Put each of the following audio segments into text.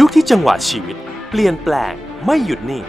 ยุคที่จังหวะชีวิต เปลี่ยนแปลงไม่หยุดนิ่ง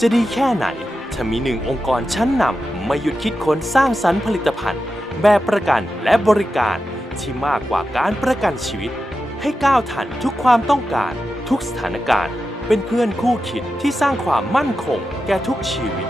จะดีแค่ไหน ถ้ามีหนึ่งองค์กรชั้นนำไม่หยุดคิดค้นสร้างสรรค์ผลิตภัณฑ์ แบบประกันและบริการที่มากกว่าการประกันชีวิต ให้ก้าวทันทุกความต้องการ ทุกสถานการณ์ เป็นเพื่อนคู่คิดที่สร้างความมั่นคง แก่ทุกชีวิต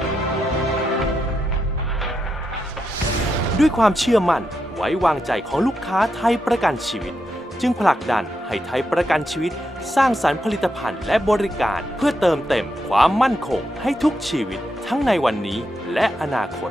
ด้วยความเชื่อมั่น ไว้วางใจของลูกค้าไทยประกันชีวิต จึงผลักดันให้ไทยประกันชีวิต สร้างสรรค์ผลิตภัณฑ์และบริการเพื่อเติมเต็มความมั่นคงให้ทุกชีวิตทั้งในวันนี้และอนาคต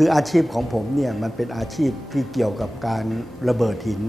คืออาชีพของผมเนี่ยมันเป็นอาชีพที่เกี่ยวกับการระเบิดหิน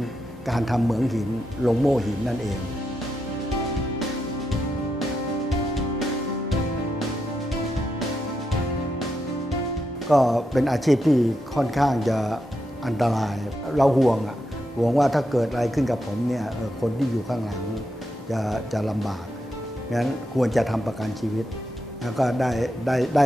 การทำเหมืองหิน ลงโม่หินนั่นเอง ก็เป็นอาชีพที่ค่อนข้างจะอันตราย เราห่วงอะห่วงว่าถ้าเกิดอะไรขึ้นกับผมเนี่ยคนที่อยู่ข้างหลังจะจะลำบากงั้นควรจะทำประกันชีวิต แล้วก็ได้ได้ได้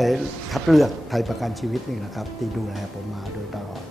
คัดเลือกไทยประกันชีวิตนี่แหละครับ ที่ดูแลผมมาโดยตลอด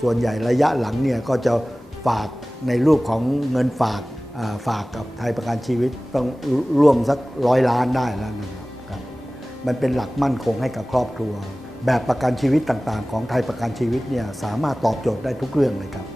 ส่วนใหญ่ระยะหลังเนี่ยก็จะฝากในรูปของเงินฝากฝากกับไทยประกันชีวิตต้องร่วมสักร้อยล้านได้แล้วนะครับ มันเป็นหลักมั่นคงให้กับครอบครัว แบบประกันชีวิตต่างๆ ของไทยประกันชีวิตเนี่ยสามารถตอบโจทย์ได้ทุกเรื่องเลยครับ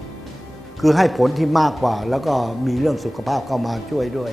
คือให้ผลที่มากกว่าแล้วก็มีเรื่องสุขภาพเข้ามาช่วยด้วย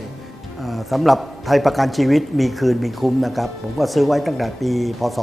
สำหรับไทยประกันชีวิตมีคืนมีคุ้มนะครับ ผมก็ซื้อไว้ตั้งแต่ปี พศ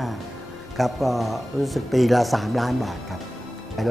2555 ครับก็รู้สึกปีละ 3 ล้านบาทครับ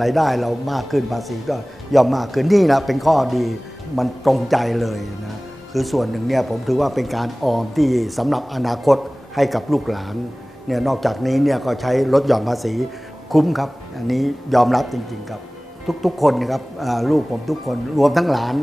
รายได้เรามากขึ้นภาษีก็ย่อมมากขึ้นนี่นะเป็นข้อดีมันตรงใจเลยนะคือส่วนหนึ่งเนี่ยผมถือว่าเป็นการออมที่สำหรับอนาคตให้กับลูกหลานเนี่ยนอกจากนี้เนี่ยก็ใช้ลดหย่อนภาษีคุ้มครับ อันนี้ยอมรับจริง ๆ ครับ ทุกๆ คนนะครับลูกผมทุกคนรวมทั้งหลาน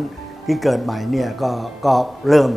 ที่เกิดใหม่เนี่ยก็ก็เริ่ม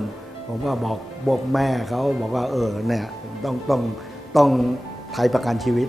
ผมก็บอกบอกแม่เขาบอกว่าเออเนี่ยต้องต้องต้องไทยประกันชีวิต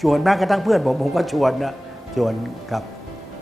ชวนแม้กระทั่งเพื่อนผมผมก็ชวนนะชวนครับ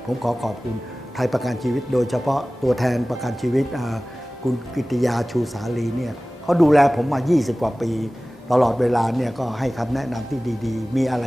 ผมขอขอบคุณไทยประกันชีวิต โดยเฉพาะตัวแทนประกันชีวิตคุณกิติยาชูสาลีเนี่ยเขาดูแลผมมา 20 กว่าปี ตลอดเวลาเนี่ยก็ให้คำแนะนำที่ดี ๆ มีอะไร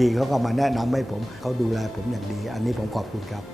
ดี ๆเขาก็มาแนะนำให้ผมเขาดูแลผมอย่างดี อันนี้ผมขอบคุณครับ